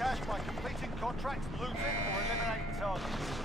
cash by completing contracts, looting, or eliminating targets.